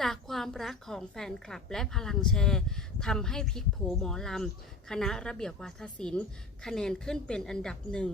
จากความรักของแฟนคลับและพลังแชร์ทำให้พลิกโผหมอลำ คณะระเบียบวาทศิลป์ คะแนนขึ้นเป็นอันดับหนึ่ง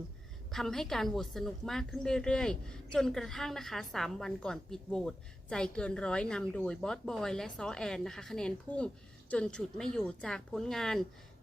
ทำให้การโหวตสนุกมากขึ้นเรื่อยๆ จนกระทั่งนะคะ 3 วันก่อนปิดโหวตใจเกินร้อยนำโดยบอสบอยและซอแอนนะคะ คะแนนพุ่งจนฉุดไม่อยู่จากผลงาน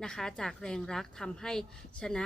นะคะ จากแรงรักทำให้ชนะ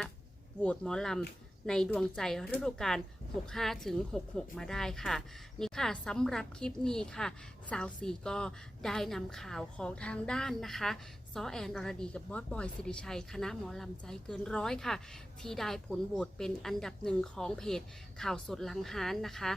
โหวตหมอลำ ในดวงใจฤดูกาล65ถึง66 มาได้ค่ะ นี่ค่ะสำหรับคลิปนี้ค่ะสาวสีก็ได้นำข่าวของทางด้านนะคะซอแอนอรดีกับบอสบอยสิริชัย คณะหมอลำใจเกินร้อยค่ะ ที่ได้ผลโหวตเป็นอันดับหนึ่งของเพจข่าวสดลังฮานนะคะ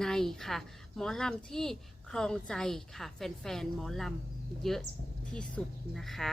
ในค่ะ หมอลำที่ครองใจค่ะ แฟนๆ หมอลำเยอะที่สุดนะคะ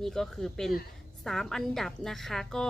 นี่ก็คือเป็น 3 อันดับนะคะก็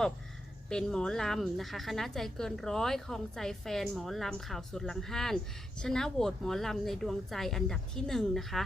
เป็นหมอลำนะคะ คณะใจเกินร้อยคลองใจแฟนหมอลำข่าวสุดหลังห้าน ชนะโหวตหมอลำในดวงใจอันดับที่หนึ่งนะคะ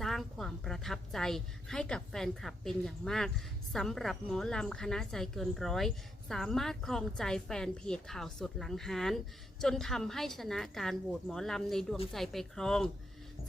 สร้างความประทับใจให้กับแฟนคลับเป็นอย่างมากสำหรับหมอลำคณะใจเกินร้อยสามารถครองใจแฟนเพจข่าวสดหลังฮาน จนทำให้ชนะการโหวตหมอลำในดวงใจไปครอง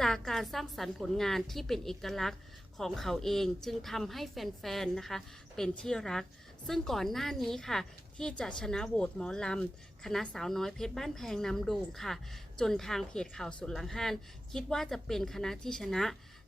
จากการสร้างสรรค์ผลงานที่เป็นเอกลักษณ์ของเขาเองจึงทำให้แฟนๆนะคะ เป็นที่รัก ซึ่งก่อนหน้านี้ค่ะ ที่จะชนะโหวตหมอลำ คณะสาวน้อยเพชรบ้านแพงนำโด่งค่ะ จนทางเพจข่าวสุดหลังห้าน คิดว่าจะเป็นคณะที่ชนะ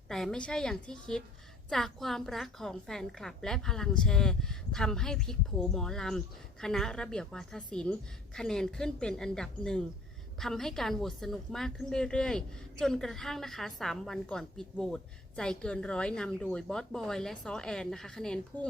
แต่ไม่ใช่อย่างที่คิดจากความรักของแฟนคลับและพลังแชร์ทำให้พิกโผหมอลำ คณะระเบียบวาทศิลป์ คะแนนขึ้นเป็นอันดับหนึ่ง ทำให้การโหวตสนุกมากขึ้นเรื่อยๆ จนกระทั่งนะคะ 3 วันก่อนปิดโหวตใจเกินร้อยนำโดยบอสบอยและซอแอนนะคะคะแนนพุ่ง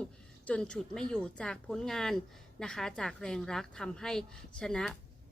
จนฉุดไม่อยู่จากผลงานนะคะ จากแรงรักทำให้ชนะ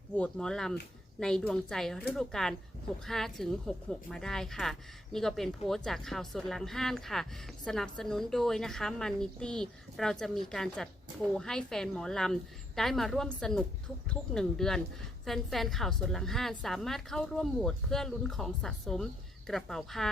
โหวตหมอลำ ในดวงใจฤดูกาล65ถึง66 มาได้ค่ะ นี่ก็เป็นโพสต์จากข่าวสดหลังห้านค่ะ สนับสนุนโดยนะคะมันนิตี้เราจะมีการจัดโพให้แฟนหมอลำ ได้มาร่วมสนุกทุกๆ 1 เดือน แฟนๆข่าวสดหลังห้านสามารถเข้าร่วมโหวตเพื่อลุ้นของสะสมกระเป๋าผ้า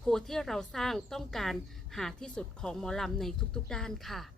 โพที่เราสร้างต้องการหาที่สุดของหมอลำในทุกๆด้านค่ะ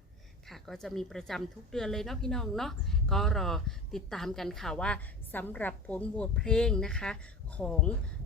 ค่ะ ก็จะมีประจำทุกเดือนเลยเนาะพี่น้องเนาะก็รอติดตามกันค่ะว่าสำหรับผลโหวตเพลงนะคะของ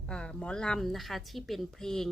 อหมอลำนะคะที่เป็นเพลง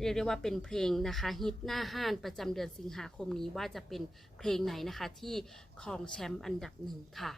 เรียกได้ว่าเป็นเพลงนะคะฮิตหน้าห้านประจำเดือนสิงหาคมนี้ว่าจะเป็นเพลงไหนนะคะที่ครองแชมป์อันดับหนึ่งค่ะ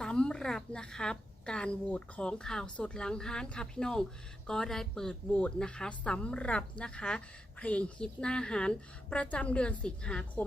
สำหรับนะคะ การโหวตของข่าวสดหลังห้านค่ะพี่น้อง ก็ได้เปิดโหวตนะคะสำหรับนะคะ เพลงฮิตหน้าหารประจำเดือนสิงหาคม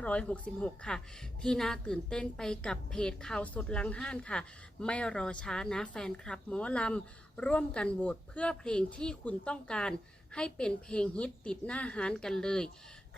2566 ค่ะ ที่น่าตื่นเต้นไปกับเพจข่าวสดหลังห้านค่ะ ไม่รอช้านะแฟนคลับหมอลำร่วมกันโหวตเพื่อเพลงที่คุณต้องการให้เป็นเพลงฮิตติดหน้าหารกันเลย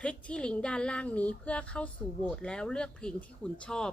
คลิกที่ลิงก์ด้านล่างนี้เพื่อเข้าสู่โหวตแล้วเลือกเพลงที่คุณชอบ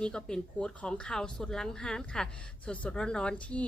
นี่ก็เป็นโพสต์ของข่าวสดลังฮานค่ะ สดสดร้อนๆที่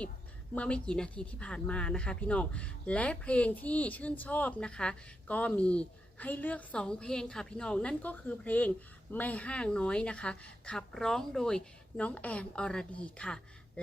เมื่อไม่กี่นาทีที่ผ่านมานะคะ พี่น้อง และเพลงที่ชื่นชอบนะคะ ก็มี ให้เลือก 2 เพลงค่ะพี่น้อง นั่นก็คือเพลงแม่ห้างน้อยนะคะ ขับร้องโดยน้องแอนอรดีค่ะ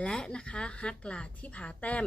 และนะคะฮักลาที่ผาแต้ม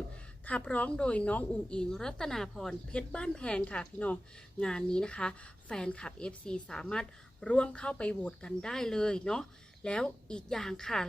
ขับร้องโดยน้องอุงอิง รัตนาพรเพชรบ้านแพงค่ะพี่น้อง งานนี้นะคะ แฟนคลับ FC สามารถร่วมเข้าไปโหวตกันได้เลยเนาะ แล้วอีกอย่างค่ะ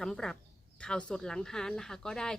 สำหรับข่าวสดหลังฮานนะคะ ก็ได้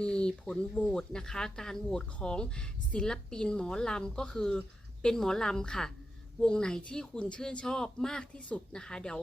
มีผลโหวตนะคะ การโหวตของศิลปินหมอลำก็คือ เป็นหมอลำค่ะ วงไหนที่คุณชื่นชอบมากที่สุดนะคะ เดี๋ยว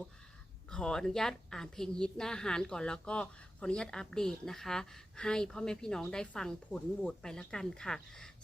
ขออนุญาตอ่านเพลงฮิตหน้าฮานก่อนแล้วก็ขออนุญาตอัปเดตนะคะ ให้พ่อแม่พี่น้องได้ฟังผลโหวตไปแล้วกันค่ะ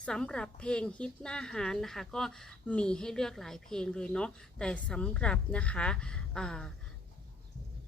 สำหรับเพลงฮิตหน้าฮานนะคะ ก็มีให้เลือกหลายเพลงเลยเนาะแต่สำหรับนะคะ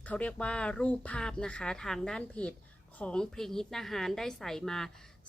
เขาเรียกว่ารูปภาพนะคะทางด้านเพจ ของเพลงฮิตนาฮานได้ใส่มา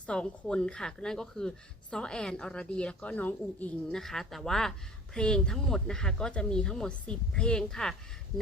สองคนค่ะนั่นก็คือซอแอนอรดี แล้วก็น้องอุงอิงนะคะ แต่ว่าเพลงทั้งหมดนะคะ ก็จะมีทั้งหมด 10 เพลงค่ะ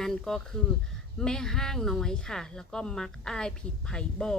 นั่นก็คือแม่ห้างน้อยค่ะ แล้วก็มักอ้ายผิดไผ่บอ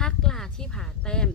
ฮักลาที่ผาแต้ม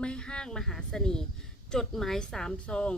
แม่ห้างมหาเสน่ห์จดหมายสามซอง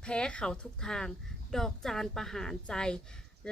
แพ้เขาทุกทาง ดอกจานประหารใจ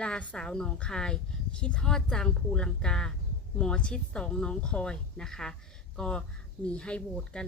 ลาสาวหนองคาย คิดทอดจางภูลังกา หมอชิดสองน้องคอยนะคะ ก็มีให้โหวตกัน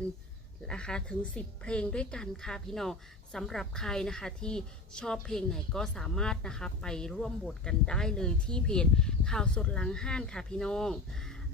นะคะถึง 10 เพลงด้วยกันค่ะพี่น้องสำหรับใครนะคะที่ชอบเพลงไหนก็สามารถนะคะไปร่วมโหวตกันได้เลยที่เพจข่าวสดหลังห้านค่ะพี่น้อง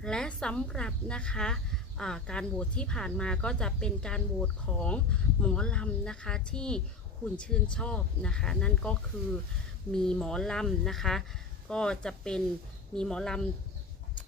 และสำหรับนะคะการโหวตที่ผ่านมาก็จะเป็นการโหวตของหมอลำนะคะที่คุณชื่นชอบนะคะ นั่นก็คือมีหมอลำนะคะ ก็จะเป็นมีหมอลำ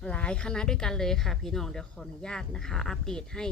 หลายคณะด้วยกันเลยค่ะ พี่น้องเดี๋ยวขออนุญาตนะคะ อัปเดตให้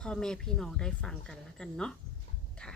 พ่อแม่พี่น้องได้ฟังกันแล้วกันเนาะค่ะ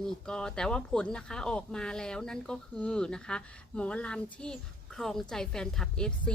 นี่ก็แต่ว่าผลนะคะออกมาแล้วนั่นก็คือนะคะ หมอลำที่ครองใจแฟนคลับ FC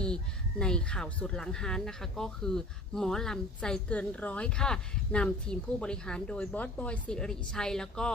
ในข่าวสุดหลังฮานนะคะ ก็คือหมอลำใจเกินร้อยค่ะนำทีมผู้บริหารโดยบอสบอยสิริชัย แล้วก็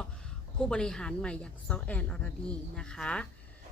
ผู้บริหารใหม่อย่างซอแอนอรดีนะคะ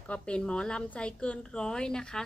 ก็เป็นหมอลำใจเกินร้อยนะคะ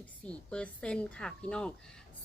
34เปอร์เซ็นต์ค่ะพี่น้อง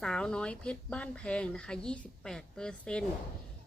สาวน้อยเพชรบ้านแพงนะคะ28เปอร์เซ็นต์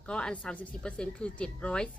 ก็อัน 34%คือ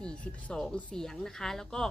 742 เสียงนะคะ แล้วก็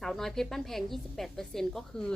สาวน้อยเพชรบ้านแพง 28%ก็คือ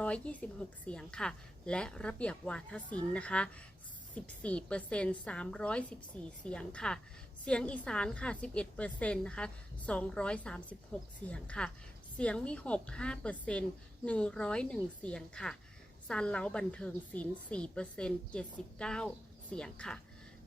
626 เสียงค่ะ และระเบียบวาทศิลป์นะคะ 14% 314 เสียงค่ะ เสียงอีสานค่ะ 11%นะคะ 236 เสียงค่ะ เสียงวิหก5% 101 เสียงค่ะซันเล้าบันเทิงศิลป์4% 79 เสียงค่ะ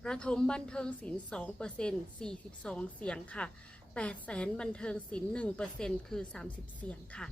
ประถมบันเทิงศิลป์2เปอร์เซ็นต์42 เสียงค่ะ8แสนบันเทิงศิลป์1เปอร์เซ็นต์คือ 30 เสียงค่ะ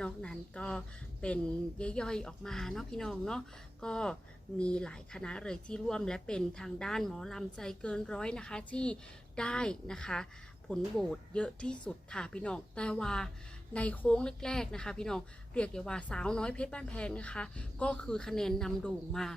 นอกนั้นก็เป็นย่อยๆออกมาเนาะพี่น้องเนาะก็มีหลายคณะเลยที่ร่วมและเป็นทางด้านหมอลำใจเกินร้อยนะคะที่ได้นะคะ ผลโหวตเยอะที่สุดค่ะพี่น้องแต่ว่า ในโค้งแรกๆนะคะ พี่น้องเรียกได้ว่าสาวน้อยเพชรบ้านแพงนะคะ ก็คือคะแนนนำโด่งมา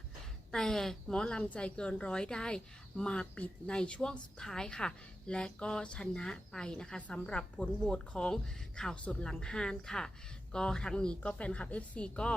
แต่หมอลำใจเกินร้อยได้มาปิดในช่วงสุดท้ายค่ะ และก็ชนะไปนะคะสำหรับผลโหวตของข่าวสุดหลังห้านค่ะ ก็ทั้งนี้ก็แฟนคลับ FC ก็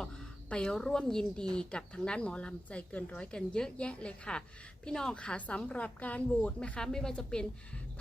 ไปร่วมยินดีกับทางด้านหมอลำใจเกินร้อยกันเยอะแยะเลยค่ะ พี่น้องค่ะสำหรับการโหวตนะคะไม่ว่าจะเป็น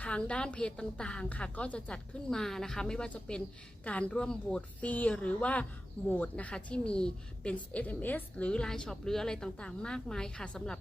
ทางด้านเพจต่างๆค่ะ ก็จะจัดขึ้นมานะคะ ไม่ว่าจะเป็นการร่วมโหวตฟรีหรือว่าโหวตนะคะที่มีเป็น SMS หรือ Line Shop หรืออะไรต่างๆ มากมายค่ะสำหรับ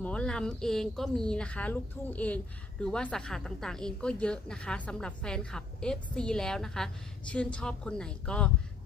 หมอลำเองก็มีนะคะ ลูกทุ่งเอง หรือว่าสาขาต่างๆ เองก็เยอะนะคะสำหรับแฟนคลับ FC แล้วนะคะ ชื่นชอบคนไหนก็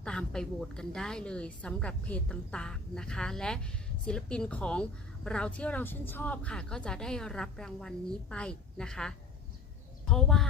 ตามไปโหวตกันได้เลยสำหรับเพจต่างๆนะคะ และศิลปินของเราที่เราชื่นชอบค่ะ ก็จะได้รับรางวัลนนี้ไปนะคะ เพราะว่า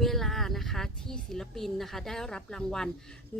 เวลานะคะที่ศิลปินนะคะได้รับรางวัล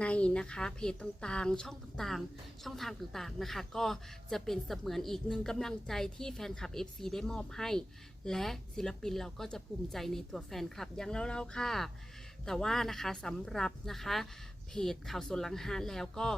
ในนะคะเพจต่างๆ ช่องต่างๆ ช่องทางต่างๆนะคะ ก็จะเป็นเสมือนอีกหนึ่งกำลังใจที่แฟนคลับ FC ได้มอบให้ และศิลปินเราก็จะภูมิใจในตัวแฟนคลับอย่างเราๆค่ะ แต่ว่านะคะสำหรับนะคะ เพจข่าวสดลังฮานแล้วก็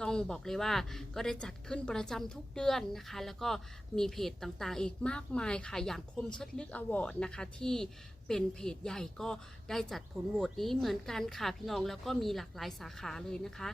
ต้องบอกเลยว่าก็ได้จัดขึ้นประจำทุกเดือนนะคะ แล้วก็มีเพจต่างๆ อีกมากมายค่ะ อย่างคมชัดลึกอวอร์ดนะคะ ที่เป็นเพจใหญ่ก็ได้จัดผลโหวตนี้เหมือนกันค่ะพี่น้องแล้วก็มีหลากหลายสาขาเลยนะคะ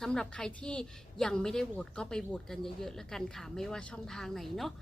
สำหรับใครที่ยังไม่ได้โหวตก็ไปโหวตกันเยอะๆแล้วกันค่ะ ไม่ว่าช่องทางไหนเนาะ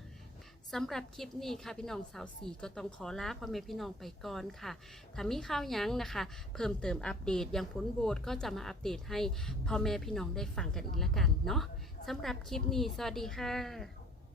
สำหรับคลิปนี้ค่ะพี่น้องสาวสีก็ต้องขอลาพ่อแม่พี่น้องไปก่อนค่ะถ้ามีข่าวยังนะคะ เพิ่มเติมอัปเดตอย่างผลโหวตก็จะมาอัปเดตให้พ่อแม่พี่น้องได้ฟังกันอีกแล้วกันเนาะสำหรับคลิปนี้สวัสดีค่ะ